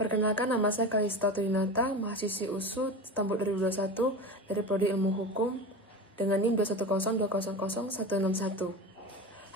Perkenalkan nama saya Kalista Turinata, mahasiswi USU Stambul 2021 dari Prodi Ilmu Hukum dengan NIM 210200161.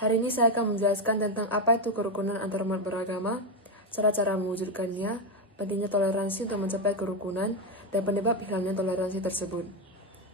Hari ini saya akan menjelaskan tentang apa itu kerukunan antarumat beragama, cara-cara mewujudkannya, pentingnya toleransi untuk mencapai kerukunan, dan penyebab hilangnya toleransi tersebut.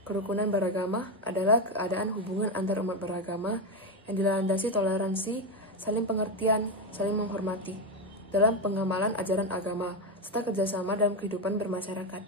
Kerukunan beragama adalah keadaan hubungan antar umat beragama yang dilandasi toleransi, saling pengertian, saling menghormati dalam pengamalan ajaran agama, serta kerjasama dalam kehidupan bermasyarakat.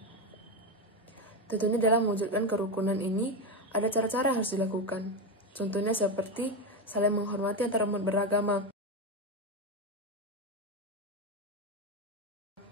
Tentunya dalam mewujudkan kerukunan ini, ada cara-cara yang harus dilakukan. Contohnya seperti saling menghormati antara umat beragama,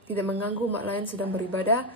tidak mengganggu umat lain sedang beribadah,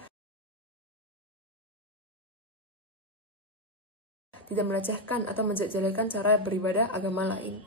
tidak melecehkan atau menjelek-jelekan cara beribadah agama lain.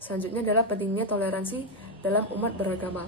Selanjutnya adalah pentingnya toleransi dalam umat beragama.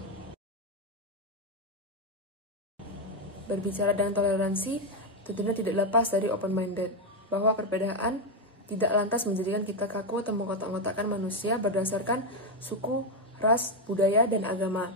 Berbicara dengan toleransi, tentunya tidak lepas dari open-minded, bahwa perbedaan tidak lantas menjadikan kita kaku atau mengkotak-kotakkan manusia berdasarkan suku, ras, budaya, dan agama.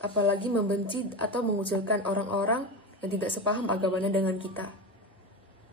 Apalagi membenci atau mengucilkan orang-orang yang tidak sepaham agamanya dengan kita.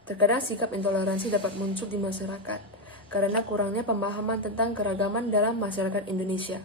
Terkadang sikap intoleransi dapat muncul di masyarakat karena kurangnya pemahaman tentang keragaman dalam masyarakat Indonesia.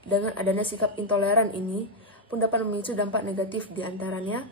Dengan adanya sikap intoleran ini pun dapat memicu dampak negatif di antaranya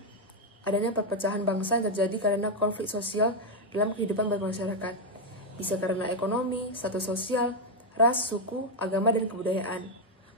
adanya perpecahan bangsa yang terjadi karena konflik sosial dalam kehidupan bermasyarakat. Bisa karena ekonomi, status sosial, ras, suku, agama, dan kebudayaan.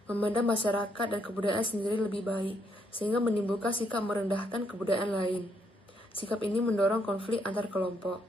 Memandang masyarakat dan kebudayaan sendiri lebih baik, sehingga menimbulkan sikap merendahkan kebudayaan lain. Sikap ini mendorong konflik antar kelompok.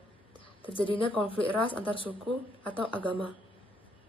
Terjadinya konflik ras antar suku atau agama.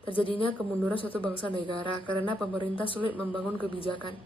Terjadinya kemunduran suatu bangsa negara karena pemerintah sulit membangun kebijakan.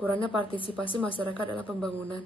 Kurangnya partisipasi masyarakat dalam pembangunan,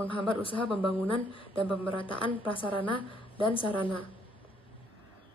menghambat usaha pembangunan dan pemerataan prasarana dan sarana.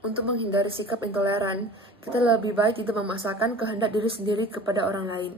Untuk menghindari sikap intoleran, kita lebih baik tidak memaksakan kehendak diri sendiri kepada orang lain.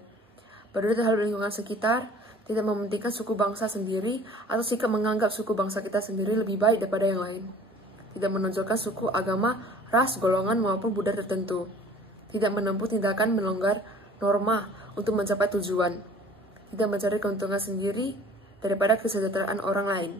Peduli terhadap lingkungan sekitar, tidak mementingkan suku bangsa sendiri, atau sikap menganggap suku bangsa kita sendiri lebih baik daripada yang lain tidak menonjolkan suku, agama, ras, golongan maupun budaya tertentu, tidak menempuh tindakan melonggar norma untuk mencapai tujuan, tidak mencari keuntungan sendiri daripada kesejahteraan orang lain.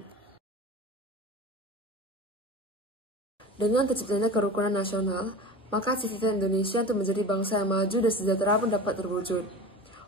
Dengan terciptanya kerukunan nasional, maka cita-cita Indonesia untuk menjadi bangsa yang maju dan sejahtera pun dapat terwujud.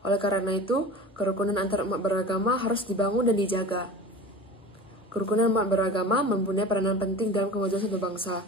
Oleh karena itu, kerukunan antar umat beragama harus dibangun dan dijaga. Kerukunan umat beragama mempunyai peranan penting dalam kemajuan satu bangsa.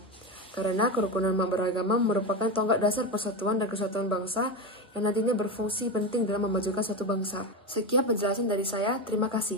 Karena kerukunan umat beragama merupakan tonggak dasar persatuan dan kesatuan bangsa yang nantinya berfungsi penting dalam memajukan suatu bangsa. Sekian penjelasan dari saya, terima kasih.